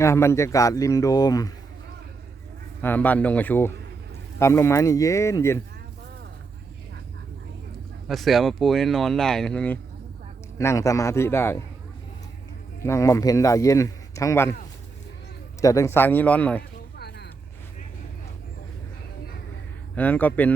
อะบรรยากาศริมโดมบ้านดงกระชู ตามลมไม้นี่เย็นเย็นเอาเสือมาปูนี่นอนได้นะตรงนี้ นั่งสมาธิได้ นั่งบำเพ็ญได้เย็นทั้งวัน แต่ทางซ้ายนี้ร้อนหน่อยอันนั้นก็เป็น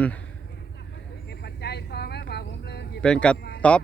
เป็นกระต๊อบ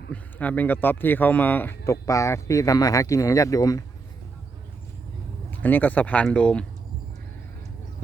เป็นกระต๊อบที่เขามาตกปลาที่ทำมาหากินของญาติโยม อันนี้ก็สะพานโดม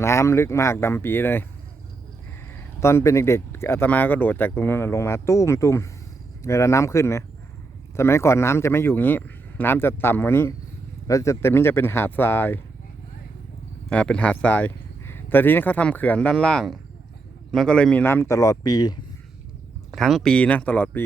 น้ำลึกมากดำปีเลย ตอนเป็นเด็กๆอาตมาก็โดดจากตรงนู้นลงมาตุ้มตุ้มเวลาน้ำขึ้นนะสมัยก่อนน้ำจะไม่อยู่งี้ น้ำจะต่ำกว่านี้ แล้วจะเต็มนี้จะเป็นหาดทรายอ่าเป็นหาดทราย แต่ทีนี้เขาทำเขื่อนด้านล่าง มันก็เลยมีน้ำตลอดปี ทั้งปีนะตลอดปี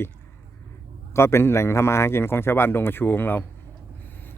ก็เป็นแหล่งทำมาหากินของชาวบ้านดงกระชูของเรา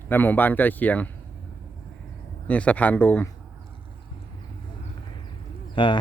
และหมู่บ้านใกล้เคียง นี่สะพานโดมอ่า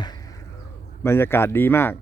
บรรยากาศดีมาก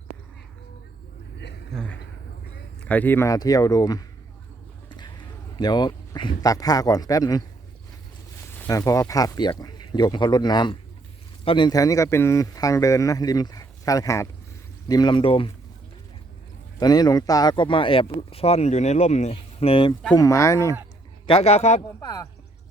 อ่าใครที่มาเที่ยวโดมเดี๋ยวตากผ้าก่อนแป๊บนึงอ่าเพราะว่าผ้าเปียกโยมเขาลดน้ำก็ในแถวนี้ก็เป็นทางเดินนะ ริมชายหาด ริมลำโดม ตอนนี้หลวงตาก็มาแอบซ่อนอยู่ในร่มนี่ในพุ่มไม้นี่กากาครับผมเปล่า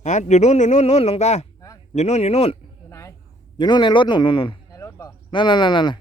ฮะอยู่นู่นอยู่นู่นนู่นหลวงตาฮะ อยู่นู่นอยู่นู่นอยู่ไหนอยู่นู่นในรถนู่นนู่นนู่นในรถบอกนั่นนั่นนั่นนั่น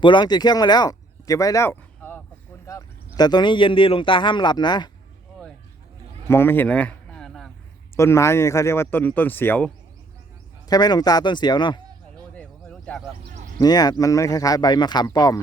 ปูรองติดเครื่องมาแล้ว เก็บไว้แล้วอ๋อขอบคุณครับแต่ตรงนี้เย็นดีหลวงตาห้ามหลับนะโอ้ยมองไม่เห็นเลยไงน่านั่งต้นไม้นี่เขาเรียกว่าต้นต้นเสียวใช่ไหมหลวงตาต้นเสียวเนาะไม่รู้ดิผมไม่รู้จักหรอกเนี่ยมันมันคล้ายๆใบมะขามป้อม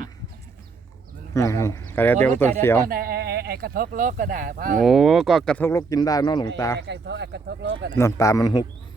ไม่อืรู้มจักหรอกก็เรียกว่าต้นเสียว ไอ้ไอ้ไอ้ไอ้กระทบโลกกันน่ะพระโอ้ก็กระทบลกกินได้เนาะหลวงตาไอ้กระทบไอ้กระทบโลกกันนน่ะนตามันหุบ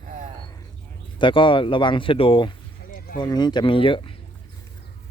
อ่า แต่ก็ระวังชะโด พวกนี้จะมีเยอะ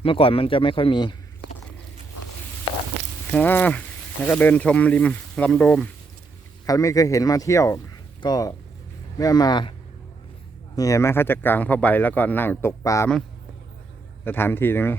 เมื่อก่อนมันจะไม่ค่อยมีแล้วก็เดินชมริมลำโดม ใครไม่เคยเห็นมาเที่ยว ก็แวะมา นี่เห็นไหมเขาจะกางผ้าใบแล้วก็นั่งตกปลามั้งสถานที่ตรงนี้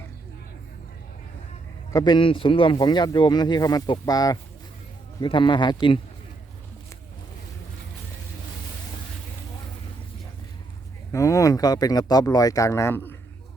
ก็เป็นศูนย์รวมของญาติโยมนะที่เขามาตกปลาหรือทำมาหากิน น่นก็เป็นกระต๊อบลอยกลางน้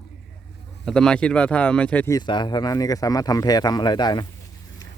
ำอาตมาคิดว่าถ้าไม่ใช่ที่สาธารณะนี่ก็สามารถทำแพทำอะไรได้นะ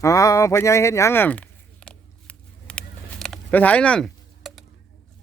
เอาเอาพ่อใหญ่เห็นยังอะไปไสนั่น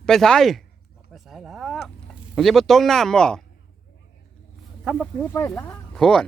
ไปไสไปสายแล้วมันจะบตรงน้ำบ่ทำแบบนี้ไปแล้วโพ่น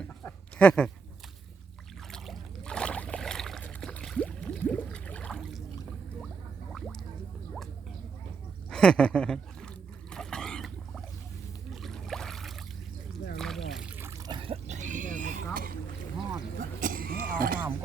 เอาน้ำ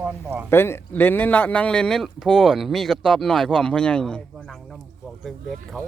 ก่อนบ่เป็นเล่นนี่นะนั่งเล่นนี่โพ่นมีกระต๊อบหน่อยพร้อมพ่อใหญ่นี่ไอ้บ่นั่งน้ำพวกตึกเด็ดเขา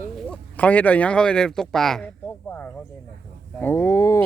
เขาเฮ็ดอะไรยังเขาเฮ็ดตกปลาเฮ็ดตกว่าเขาเด่นน่ะพวกโอ้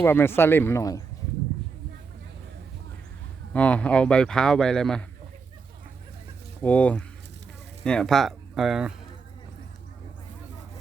ว่ามันสลิมหน่อยอ๋อเอาใบพร้าวใบอะไรมา โอ้เนี่ยพระเออ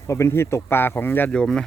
ก็เป็นที่ตกปลาของญาติโยมนะ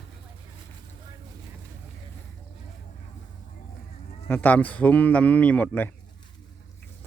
แล้วตามซุ้มตามนั้นมีหมดเลย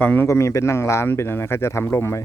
ฝั่งนู้นก็มีเป็นนั่งร้านเป็นอะไรเขาจะทำร่มไว้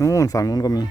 นู่นฝั่งนู้นก็มี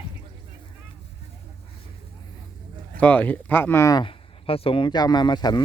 ก็พระมาพระสงฆ์องเจ้ามามาฉัน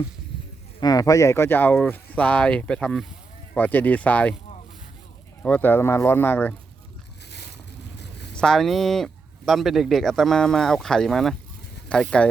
อ่าพระใหญ่ก็จะเอาทรายไปทำก่อเจดีย์ทรายโอ้แต่อาตมาร้อนมากเลยทรายนี้ตอนเป็นเด็กๆอาตมามาเอาไข่มานะไข่ไก่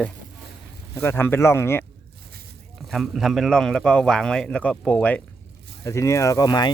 แล้วก็ทำเป็นร่องเงี้ยทำทำเป็นร่องแล้วก็วางไว้ แล้วก็โปะไว้แล้วทีนี้เราก็ไม้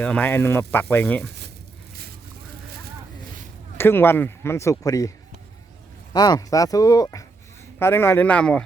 ดี๋ยวเอาไม้อันนึงมาปักไว้อย่างงี้ ครึ่งวันมันสุกพอดี อ้าว สาธุพาเด็กหน่อยเล่นน้ำบ่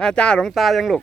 อาจ้าหลวงตายังลูก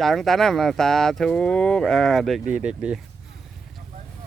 จ่าหลวงตาน้ำอ่าสาธุอ่าเด็กดีเด็กดี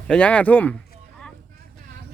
เห็นยังอะทุ่ม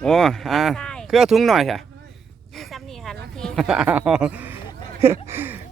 โอ้อ่าใช่เครื่องถุงหน่อยค่ะมีซ้ำนี่ค่ะน้องพี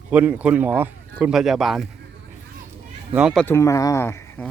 คุณคุณหมอคุณพยาบาล น้องปทุมมาอะ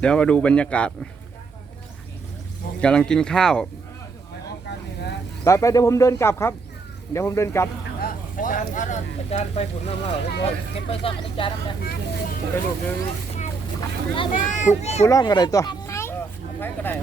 เดี๋ยวมาดูบรรยากาศกำลังกินข้าวไปไปเดี๋ยวผมเดินกลับครับ เดี๋ยวผมเดินกลับอาจารย์อาจารย์ไปฝุ่นน้ำเหล้าเรียบร้อยเก็บไปสักอาจารย์นะไปลูกนึงผู้ผู้ร่องอะไรตัว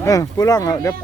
เออผู้ร่องเดี๋ยว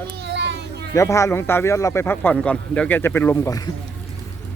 เดี๋ยวพาหลวงตาวิรัตเราไปพักผ่อนก่อน เดี๋ยวแกจะเป็นลมก่อน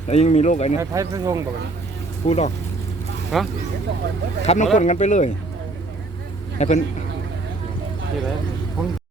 แล้วยังมีโรคไอ้นี่ให้ไพ่ไปลงบ่พูดหรอกฮะขับน้ำกลนกันไปเลยให้เพิ่น கீரை